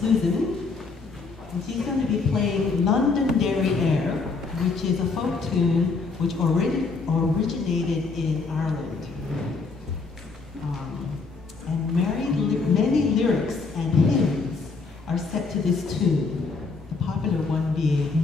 Susan, and she's going to be playing Londonderry Air, which is a folk tune which already originated in Ireland. Um, and many, lyrics and hymns are set to this tune, the popular one being